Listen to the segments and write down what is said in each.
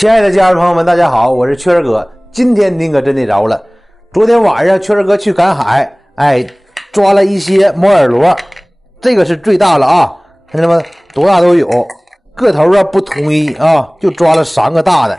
亲爱的家人朋友们，大家好，我是雀儿哥。今天您可真得着了。昨天晚上雀儿哥去赶海，哎，抓了一些摩尔螺，这个是最大了啊，看见吗？多大都有，个头啊不统一啊，就抓了三个大的。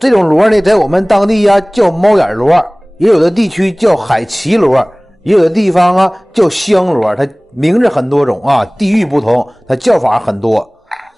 这种螺呢，在我们当地呀叫猫眼螺，也有的地区叫海奇螺，也有的地方啊叫香螺，它名字很多种啊，地域不同，它叫法很多。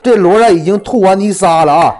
这螺啊已经吐完泥沙了啊。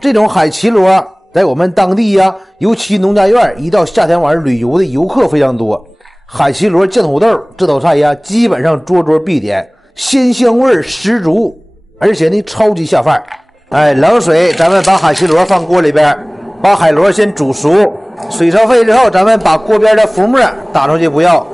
这种海奇螺在我们当地呀，尤其农家院，一到夏天晚上旅游的游客非常多。海奇螺酱土豆这道菜呀，基本上桌桌必点，鲜香味十足，而且呢超级下饭。哎，冷水，咱们把海奇螺放锅里边，把海螺先煮熟。水烧沸之后，咱们把锅边的浮沫打出去不要，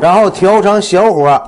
然后调成小火，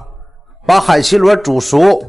把海奇螺煮熟。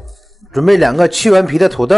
准备两个去完皮的土豆，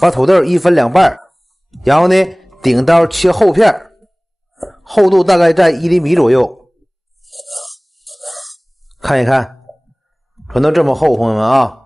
把土豆一分两半。然后呢，顶刀切厚片，厚度大概在一厘米左右。看一看，传到这么厚，朋友们啊。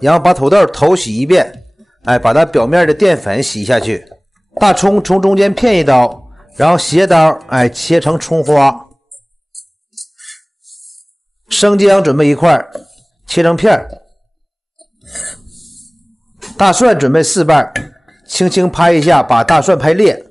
然后把土豆头洗一遍，哎，把它表面的淀粉洗下去。大葱从中间片一刀，然后斜刀，哎，切成葱花。生姜准备一块，切成片。大蒜准备四瓣。轻轻拍一下，把大蒜拍裂。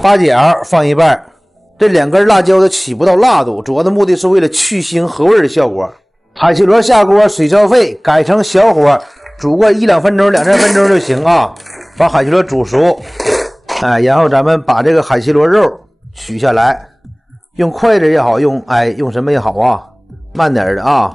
八角放一半，这两根辣椒它起不到辣度，主要的目的是为了去腥和味的效果。海奇螺下锅，水烧沸，改成小火煮个一两分钟、两三分钟就行啊。把海奇螺煮熟，哎，然后咱们把这个海奇螺肉取下来，用筷子也好，用哎用什么也好啊，慢点的啊，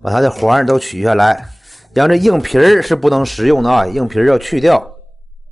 把它的环都取下来。然后这硬皮儿是不能食用的啊，硬皮儿要去掉。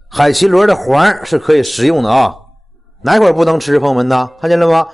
海奇螺的环是可以食用的啊，哪块不能吃？朋友们呢？看见了吗？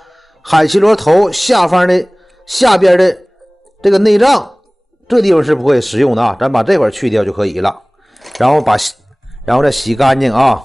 海奇螺头下方的下边的这个内脏，这地方是不会食用的啊，咱把这块去掉就可以了。然后把，然后再洗干净啊。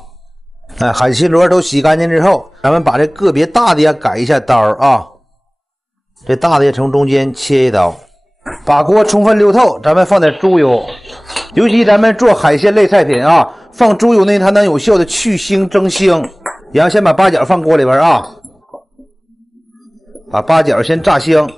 哎，海奇螺都洗干净之后，咱们把这个别大的呀改一下刀啊，这大的从中间切一刀。把锅充分溜透，咱们放点猪油，尤其咱们做海鲜类菜品啊，放猪油呢，它能有效的去腥增腥。然后先把八角放锅里边啊，把八角先炸香，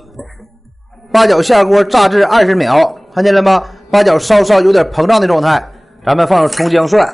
八角下锅炸至二十秒，看见了吗？八角稍稍有点膨胀的状态，咱们放入葱姜蒜，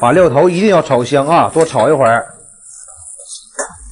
把料头一定要炒香啊，多炒一会儿。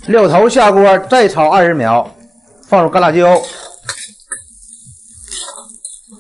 料头下锅再炒二十秒，放入干辣椒。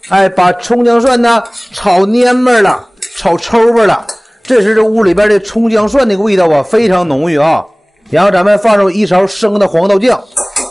哎，把葱姜蒜呢炒蔫巴了，炒抽巴了。这时这屋里边的葱姜蒜那个味道啊，非常浓郁啊。然后咱们放入一勺生的黄豆酱，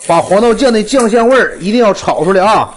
把黄豆酱的酱香味儿一定要炒出来啊！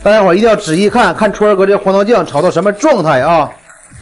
大家伙一定要仔细看看川哥这黄豆酱炒到什么状态啊！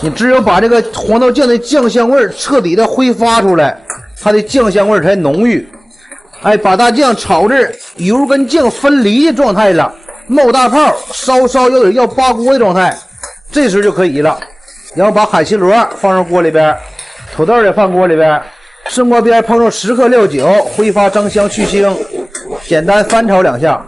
你只有把这个黄豆酱的酱香味儿彻底的挥发出来，它的酱香味儿才浓郁。哎，把大酱炒至油跟酱分离的状态了。冒大泡，稍稍有点要扒锅的状态，这时候就可以了。然后把海奇螺放入锅里边，土豆也放锅里边，生锅边烹入十克料酒，挥发增香去腥，简单翻炒两下。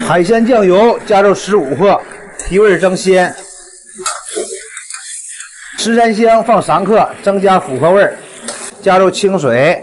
海鲜酱油加入十五克，提味增鲜。十三香放三克，增加复合味。加入清水，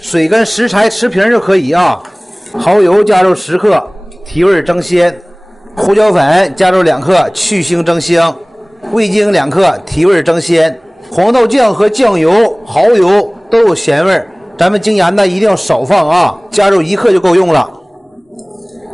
水跟食材持平就可以啊。蚝油加入十克。提味增鲜，胡椒粉加入两克，去腥增香；味精两克，提味增鲜。黄豆酱和酱油、蚝油都有咸味咱们精盐呢一定要少放啊，加入一克就够用了。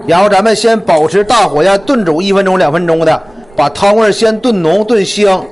然后咱们先保持大火呀炖煮一分钟、两分钟的，把汤味先炖浓炖香。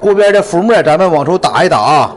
锅边的浮沫咱们往出打一打啊，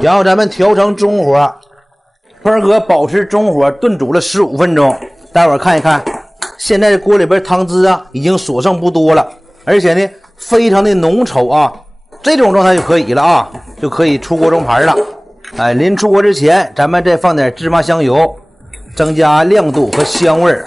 然后咱们调成中火。坤哥保持中火炖煮了十五分钟，待会儿看一看，现在锅里边汤汁啊已经所剩不多了，而且呢非常的浓稠啊，这种状态就可以了啊，就可以出锅装盘了。哎，临出锅之前，咱们再放点芝麻香油，增加亮度和香味儿。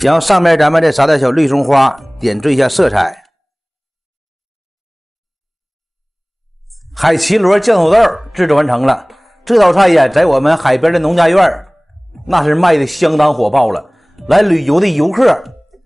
然后上面咱们再撒点小绿松花，点缀一下色彩。海奇螺酱土豆制作完成了。这道菜呀，在我们海边的农家院那是卖的相当火爆了。来旅游的游客，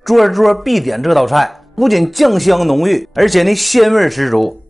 桌桌必点这道菜。不仅酱香浓郁，而且呢鲜味十足。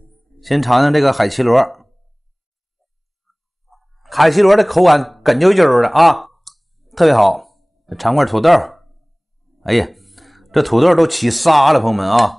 先尝尝这个海奇螺，海奇螺的口感哏啾啾的啊，特别好。尝块土豆，哎呀，这土豆都起沙了，朋友们啊！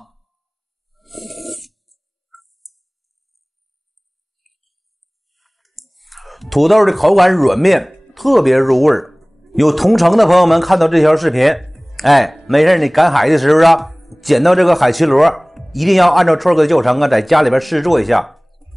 土豆的口感软面，特别入味儿。有同城的朋友们看到这条视频，哎，没事你赶海的时候啊，捡到这个海奇螺，一定要按照春哥的教程啊，在家里边试做一下，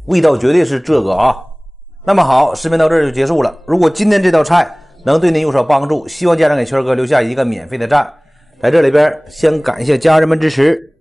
味道绝对是这个啊。那么好，视频到这儿就结束了。如果今天这道菜能对您有所帮助，希望家长给圈哥留下一个免费的赞。在这里边先感谢家人们支持，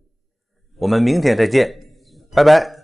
我们明天再见，拜拜。